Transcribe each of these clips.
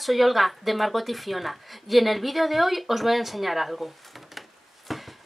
soy Olga de Margot y Fiona y en el vídeo de hoy os voy a enseñar algo.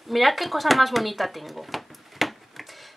Mirad qué cosa más bonita tengo.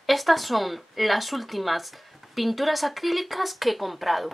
Estas son las últimas pinturas acrílicas que he comprado.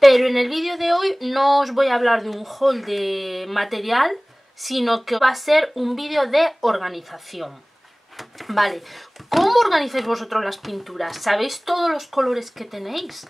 Pero en el vídeo de hoy no os voy a hablar de un haul de material, sino que va a ser un vídeo de organización. Vale, ¿cómo organizáis vosotros las pinturas? ¿Sabéis todos los colores que tenéis?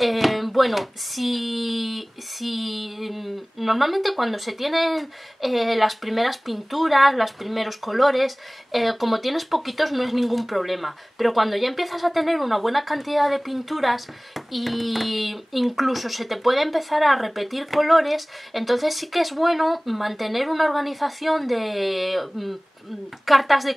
Eh, bueno, si, si mm, normalmente cuando se tienen eh, las primeras pinturas, los primeros colores, eh, como tienes poquitos no es ningún problema. Pero cuando ya empiezas a tener una buena cantidad de pinturas y incluso se te puede empezar a repetir colores, entonces sí que es bueno mantener una organización de mm, mm, cartas de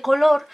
color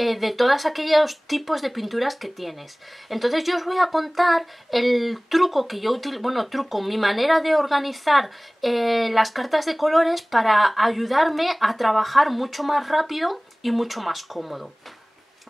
eh, de todos aquellos tipos de pinturas que tienes. Entonces yo os voy a contar el truco que yo utilizo, bueno, truco, mi manera de organizar eh, las cartas de colores para ayudarme a trabajar mucho más rápido y mucho más cómodo.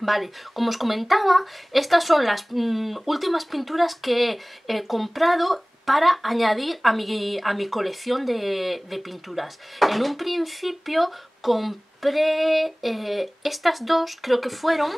Vale, como os comentaba, estas son las mm, últimas pinturas que he comprado para añadir a mi, a mi colección de, de pinturas. En un principio compré compré eh, estas dos, creo que fueron,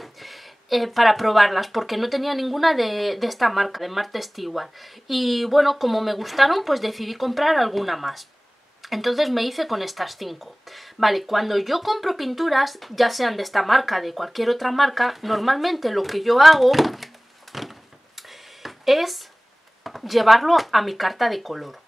eh, para probarlas, porque no tenía ninguna de, esta marca, de Martha Stewart. Y bueno, como me gustaron, pues decidí comprar alguna más. Entonces me hice con estas cinco. Vale, cuando yo compro pinturas, ya sean de esta marca, de cualquier otra marca, normalmente lo que yo hago es llevarlo a mi carta de color.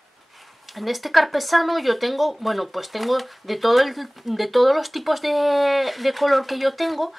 En este carpesano yo tengo, bueno, pues tengo de, todo de todos los tipos de, color que yo tengo,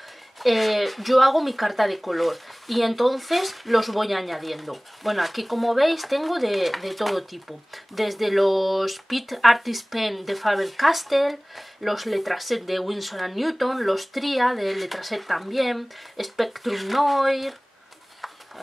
eh, yo hago mi carta de color y entonces los voy añadiendo. Bueno, aquí como veis tengo de, todo tipo, desde los Pit Artist Pen de Faber-Castell, los Letraset de Winsor Newton, los Tria de Letraset también, Spectrum Noir,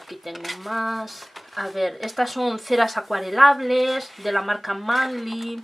aquí tengo más, a ver, estas son ceras acuarelables de la marca Manly.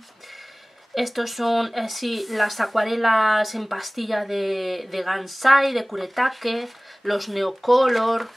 Estos son, eh, sí, las acuarelas en pastilla de, de Gansai, de Kuretake, los Neocolor.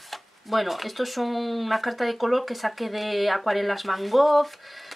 Bueno, estos son una carta de color que saqué de acuarelas Van Gogh,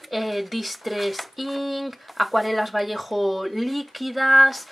eh, Distress Ink, acuarelas Vallejo líquidas,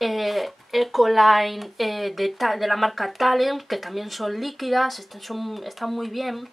eh, Ecoline de, de, la marca Talent, que también son líquidas, están, son, están muy bien.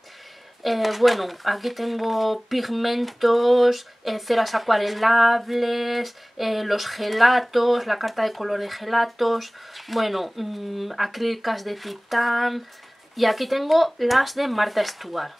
Eh, bueno, aquí tengo pigmentos, eh, ceras acuarelables, eh, los gelatos, la carta de color de gelatos, bueno, mm, acrílicas de titán y aquí tengo las de Martha Stewart.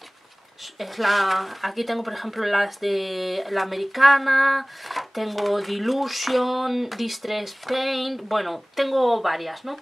Es la, aquí tengo por ejemplo las de la americana, tengo Dilution, Distress Paint, bueno, tengo varias, ¿no?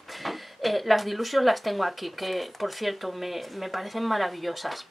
las Dilution las tengo aquí, que por cierto me, me parecen maravillosas.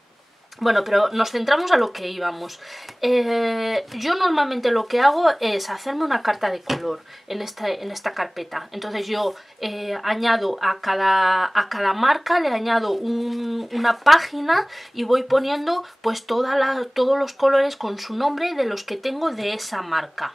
Bueno, pero nos centramos a lo que íbamos. Eh, yo normalmente lo que hago es hacerme una carta de color en esta, en esta carpeta. Entonces yo eh, añado a cada, a cada marca, le añado una página y voy poniendo pues toda todos los colores con su nombre de los que tengo de esa marca.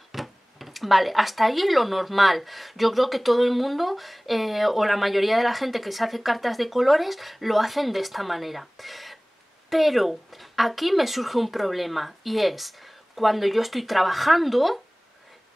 Vale, hasta ahí lo normal. Yo creo que todo el mundo eh, o la mayoría de la gente que se hace cartas de colores lo hacen de esta manera. Pero aquí me surge un problema y es cuando yo estoy trabajando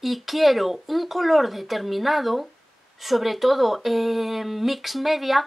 y quiero un color determinado, sobre todo en mix media,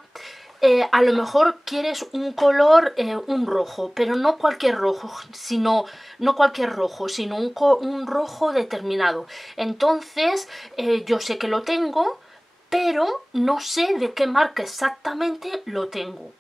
eh, a lo mejor quieres un color, eh, un rojo, pero no cualquier rojo, sino no cualquier rojo, sino un, un rojo determinado. Entonces, eh, yo sé que lo tengo, pero no sé de qué marca exactamente lo tengo.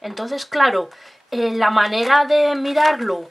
Entonces, claro, eh, la manera de mirarlo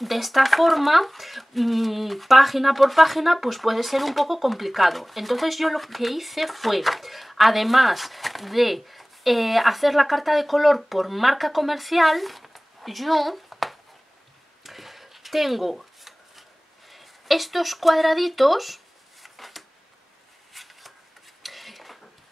de esta forma, mm, página por página, pues puede ser un poco complicado. Entonces yo lo que hice fue, además de eh, hacer la carta de color por marca comercial, yo tengo estos cuadraditos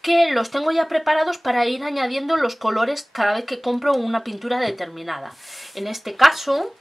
que los tengo ya preparados para ir añadiendo los colores cada vez que compro una pintura determinada. En este caso,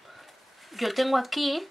yo tengo aquí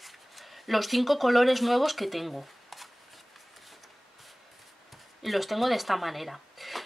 los cinco colores nuevos que tengo. Los tengo de esta manera.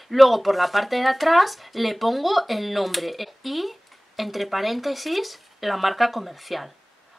Luego, por la parte de atrás, le pongo el nombre y, entre paréntesis, la marca comercial.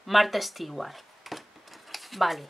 Marta Stewart. Vale,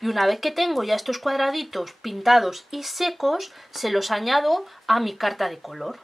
y una vez que tengo ya estos cuadraditos pintados y secos, se los añado a mi carta de color.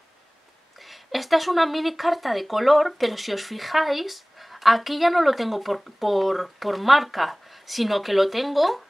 Esta es una mini carta de color, pero si os fijáis, aquí ya no lo tengo por, por marca, sino que lo tengo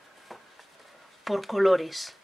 por colores.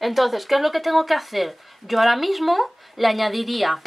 Entonces, ¿qué es lo que tengo que hacer? Yo ahora mismo le añadiría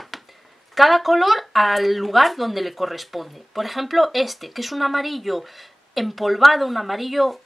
cada color al lugar donde le corresponde. Por ejemplo, este, que es un amarillo empolvado, un amarillo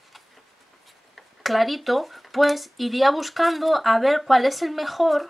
clarito, pues iría buscando a ver cuál es el mejor,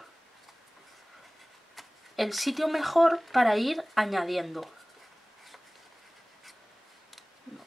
el sitio mejor para ir añadiendo.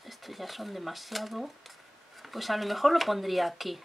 estos ya son demasiado. Pues a lo mejor lo pondría aquí.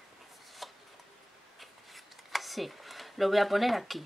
Sí, lo voy a poner aquí.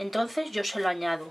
Entonces yo se lo añado.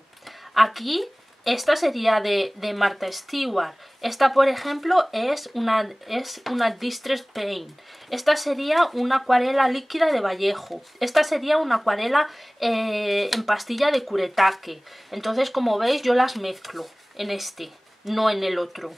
Aquí, esta sería de, de Martha Stewart. Esta, por ejemplo, es una, es una Distress Paint. Esta sería una acuarela líquida de Vallejo. Esta sería una acuarela eh, en pastilla de Curetake. Entonces, como veis, yo las mezclo en este, no en el otro.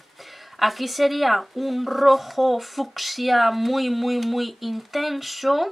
Aquí sería un rojo fucsia muy, muy, muy intenso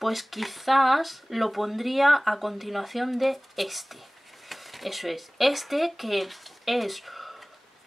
pues quizás lo pondría a continuación de este. Eso es, este que es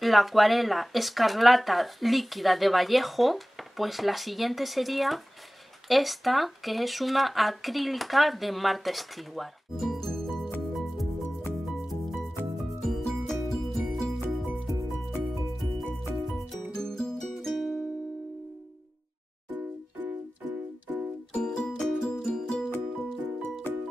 la acuarela escarlata líquida de Vallejo, pues la siguiente sería esta que es una acrílica de Marta Stewart.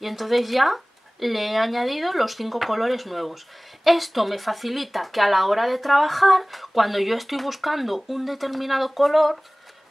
Y entonces ya le he añadido los cinco colores nuevos. Esto me facilita que a la hora de trabajar, cuando yo estoy buscando un determinado color,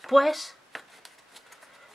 pues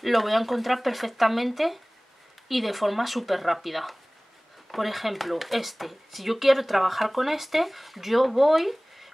lo voy a encontrar perfectamente y de forma súper rápida. Por ejemplo, este. Si yo quiero trabajar con este, yo voy,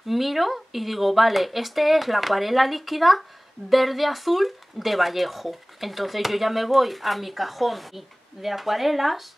miro y digo, vale, este es la acuarela líquida verde-azul de Vallejo. Entonces yo ya me voy a mi cajón de acuarelas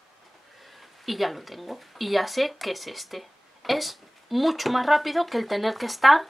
y ya lo tengo. Y ya sé que es este. Es mucho más rápido que el tener que estar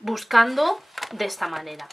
buscando de esta manera.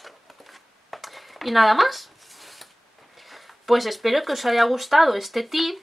Y nada más. Pues espero que os haya gustado este tip,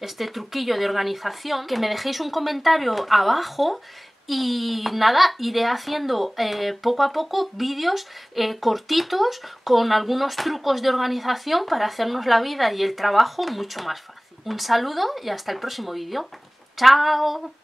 este truquillo de organización, que me dejéis un comentario abajo y nada, iré haciendo eh, poco a poco vídeos eh, cortitos con algunos trucos de organización para hacernos la vida y el trabajo mucho más fácil. Un saludo y hasta el próximo vídeo. ¡Chao!